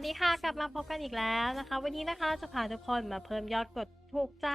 วัสดีค่ะกลับมาพบกันอีกแล้วนะคะ วันนี้นะคะจะพาทุกคนมาเพิ่มยอดกดถูกใจ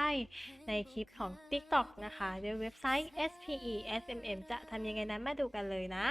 ในคลิปของ TikTok นะคะด้วยเว็บไซต์ SPE SMM จะทำยังไงนั้นมาดูกันเลยนะ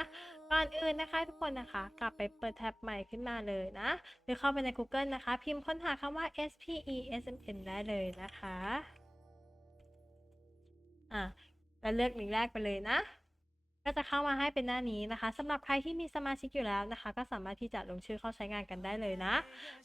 ก่อนอื่นนะคะทุกคนนะคะกลับไปเปิดแท็บใหม่ขึ้นมาเลยนะ หรือเข้าไปใน Google นะคะ พิมพ์ค้นหาคำว่า SPE SMM ได้เลยนะคะอะแล้วเลือกลิงก์แรกไปเลยนะ ก็จะเข้ามาให้เป็นหน้านี้นะคะสำหรับใครที่มีสมาชิกอยู่แล้วนะคะ ก็สามารถที่จะลงชื่อเข้าใช้งานกันได้เลยนะ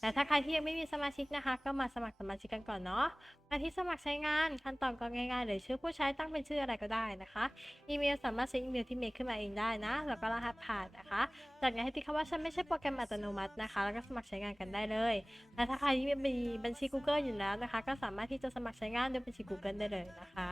แต่ถ้าใครที่ยังไม่มีสมาชิกนะคะ ก็มาสมัครสมาชิกกันก่อนเนาะมาที่สมัครใช้งานขั้นตอนก็ง่ายๆเลยชื่อผู้ใช้ตั้งเป็นชื่ออะไรก็ได้นะคะอีเมลสามารถใช้อีเมลที่เมคขึ้นมาเองได้นะ แล้วก็รหัสผ่านนะคะจากนั้นให้ติ๊กคำว่าฉันไม่ใช่โปรแกรมอัตโนมัตินะคะ แล้วก็สมัครใช้งานกันได้เลยและถ้าใครที่มีบัญชี Google อยู่แล้วนะคะ ก็สามารถที่จะสมัครใช้งานด้วยบัญชี Google ได้เลยนะคะ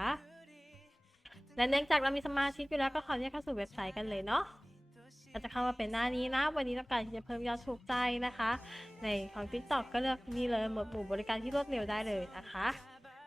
และเนื่องจากเรามีสมาชิกอยู่แล้วก็ขออนุญาตเข้าสู่เว็บไซต์กันเลยเนาะก็จะเข้ามาเป็นหน้านี้นะ วันนี้ต้องการที่จะเพิ่มยอดถูกใจนะคะ ในของ TikTok ก็เลือกนี่เลยหมวดหมู่บริการที่รวดเร็วได้เลยนะคะ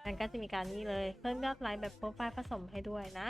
มันก็จะมีการนี่เลยเพิ่มยอดไลค์แบบโปรไฟล์ผสมให้ด้วยนะ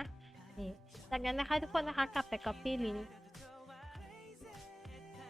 นี่จากนั้นนะคะทุกคนนะคะกลับไป copy link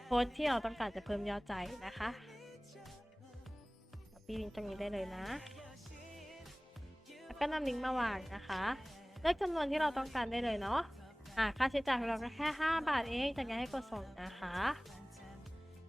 โพสที่เราต้องการจะเพิ่มยอดใจนะคะ copy link ตรงนี้ได้เลยนะ แล้วก็นำลิงก์มาวางนะคะ เลือกจำนวนที่เราต้องการได้เลยเนาะอ่าค่าใช้จ่ายของเราก็แค่ 5 บาทเองจากนั้นให้กดส่งนะคะ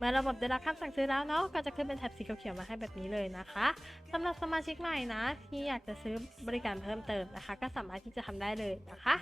เมื่อระบบได้รับคำสั่งซื้อแล้วเนาะก็จะขึ้นเป็นแท็บสีเขียวๆมาให้แบบนี้เลยนะคะสำหรับสมาชิกใหม่นะที่อยากจะซื้อบริการเพิ่มเติมนะคะ ก็สามารถที่จะทำได้เลยนะคะ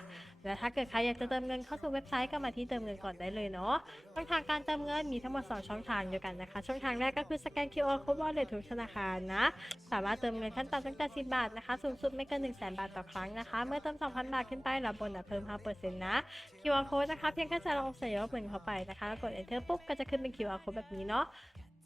และถ้าเกิดใครอยากจะเติมเงินเข้าสู่เว็บไซต์ก็มาที่เติมเงินก่อนได้เลยเนาะช่องทางการเติมเงินมีทั้งหมด 2 ช่องทางเดียวกันนะคะ ช่องทางแรกก็คือสแกน QR code wallet ทุกธนาคารนะ สามารถเติมเงินขั้นต่ำตั้งแต่ 10 บาทนะคะ สูงสุดไม่เกิน 1 0 0 0 0 0 บาทต่อครั้งนะคะ เมื่อเติม 2,000 บาทขึ้นไปรับโบนัสเพิ่ม 5%นะ QR code นะคะ เพียงแค่จะลองใส่ยอดเงินเข้าไปนะคะ กด enter ปุ๊บก็จะขึ้นเป็น QR code แบบนี้เนาะ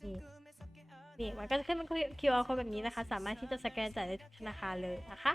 นี่นี่มันก็จะขึ้นเป็น QR code แบบนี้นะคะ สามารถที่จะสแกนจ่ายได้ทุกธนาคารเลยนะคะ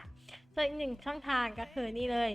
ส่วนอีกหนึ่งช่องทางก็คือนี่เลย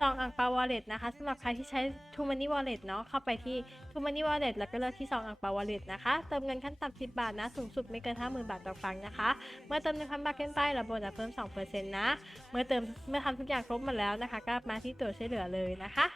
ซองอ่างเปา wallet นะคะสำหรับใครที่ใช้ True Money Wallet เนาะเข้าไปที่ True Money Wallet แล้วก็เลือกที่ซองอ่างเปา wallet นะคะ เติมเงินขั้นต่ำ10 บาทนะ สูงสุดไม่เกิน 50,000 บาทต่อครั้งนะคะ เมื่อเติม1,000 บาทขึ้นไปรับโบนัสเพิ่ม 2%นะ เมื่อเติมเมื่อทำทุกอย่างครบหมดแล้วนะคะ ก็มาที่ตัวช่วยเหลือเลยนะคะ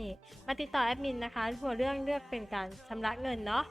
นี่มาติดต่อแอดมินนะคะหัวเรื่องเลือกเป็นการชำระเงินเนาะ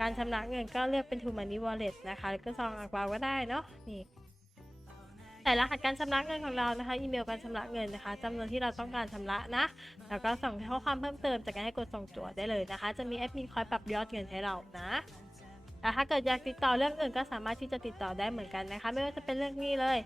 การชำระเงินก็เลือกเป็น True Money Wallet นะคะแล้วก็ซองอ่างเปาก็ได้เนาะนี่แต่รหัสการชำระเงินของเรานะคะ อีเมลการชำระเงินนะคะจำนวนที่เราต้องการชำระนะ แล้วก็ส่งข้อความเพิ่มเติมจากการให้กดส่งตัวได้เลยนะคะ จะมีแอดมินคอยปรับยอดเงินให้เรานะแต่ถ้าเกิดอยากติดต่อเรื่องอื่นก็สามารถที่จะติดต่อได้เหมือนกันนะคะ ไม่ว่าจะเป็นเรื่องนี้เลย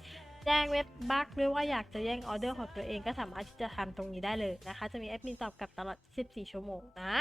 แจ้งเว็บบั๊กหรือว่าอยากจะแย่งออเดอร์ของตัวเองก็สามารถที่จะทำตรงนี้ได้เลยนะคะ จะมีแอดมินตอบกลับตลอด 14 ชั่วโมงนะ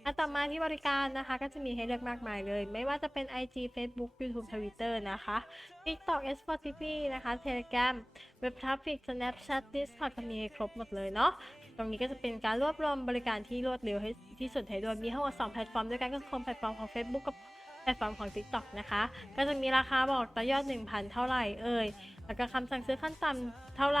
อันต่อมาที่บริการนะคะก็จะมีให้เลือกมากมายเลย ไม่ว่าจะเป็น IG Facebook YouTube Twitter นะคะ TikTok s 4 TV นะคะ Telegram Web Traffic Snapchat Discord ก็มีให้ครบหมดเลยเนาะตรงนี้ก็จะเป็นการรวบรวมบริการที่รวดเร็วให้ที่สุดให้ด้วยมีทั้งหมด2แพลตฟอร์มด้วยกันก็คือแพลตฟอร์มของ Facebook กับแพลตฟอร์มของ TikTok นะคะ ก็จะมีราคาบอกต่อยอด 1,000 เท่าไหร่เอ่ย แล้วก็คำสั่งซื้อขั้นต่ำเท่าไห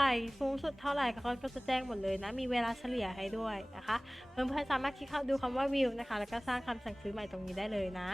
ร่สูงสุดเท่าไหร่เขาก็จะแจ้งหมดเลยนะ มีเวลาเฉลี่ยให้ด้วยนะคะ เพื่อนๆสามารถคลิกเข้าดูคำว่าวิวนะคะ แล้วก็สร้างคำสั่งซื้อใหม่ตรงนี้ได้เลยนะ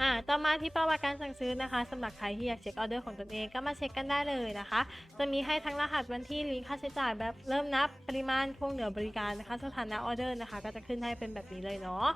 อ่าต่อมาที่ประวัติการสั่งซื้อนะคะสำหรับใครที่อยากเช็คออเดอร์ของตนเองก็มาเช็คกันได้เลยนะคะ จะมีให้ทั้งรหัสวันที่ลิงก์ค่าใช้จ่ายแบบเริ่มนับปริมาณพวกเหนือบริการนะคะ สถานะออเดอร์นะคะ ก็จะขึ้นให้เป็นแบบนี้เลยเนาะ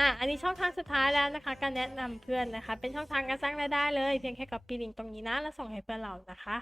อะอันนี้ช่องทางสุดท้ายแล้วนะคะ การแนะนำเพื่อนนะคะ เป็นช่องทางการสร้างรายได้เลย เพียงแค่ copy link ตรงนี้นะ แล้วส่งให้เพื่อนเรานะคะ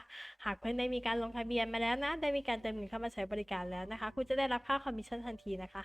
หากเพื่อนได้มีการลงทะเบียนมาแล้วนะ ได้มีการเติมเงินเข้ามาใช้บริการแล้วนะคะ คุณจะได้รับค่าคอมมิชชั่นทันทีนะคะ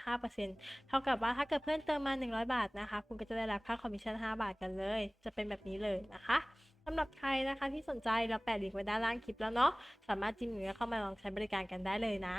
5%เท่ากับว่าถ้าเกิดเพื่อนเติมมา 100 บาทนะคะ คุณก็จะได้รับค่าคอมมิชชั่น 5 บาทกันเลย จะเป็นแบบนี้เลยนะคะสำหรับใครนะคะที่สนใจเราแปะลิงก์ไว้ด้านล่างคลิปแล้วเนาะ สามารถจิ้มลิงก์เข้ามาลองใช้บริการกันได้เลยนะ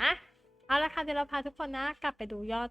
เอาละค่ะเดี๋ยวเราพาทุกคนนะกลับไปดูยอด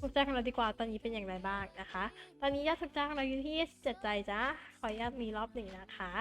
ถูกใจของเราดีกว่าตอนนี้เป็นอย่างไรบ้างนะคะ ตอนนี้ยอดถูกใจของเราอยู่ที่27ใจจ้าขออนุญาตมีรอบหนึ่งนะคะ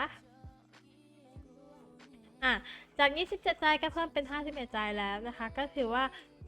อะจาก 27 ใจก็เพิ่มเป็น 51 ใจแล้วนะคะ ก็ถือว่า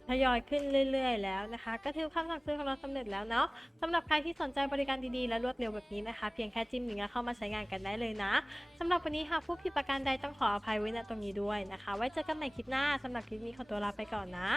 ทยอยขึ้นเรื่อย ๆ แล้วนะคะ ก็ถือคำสั่งซื้อของเราสำเร็จแล้วเนาะสำหรับใครที่สนใจบริการดีๆ และรวดเร็วแบบนี้นะคะ เพียงแค่จิ้มลิงก์เข้ามาใช้งานกันได้เลยนะสำหรับวันนี้หากผู้ผิดประการใดต้องขออภัยไว้ณตรงนี้ด้วยนะคะ ไว้เจอกันใหม่คลิปหน้าสำหรับคลิปนี้ขอตัวลาไปก่อนนะ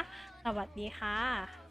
สวัสดีค่ะ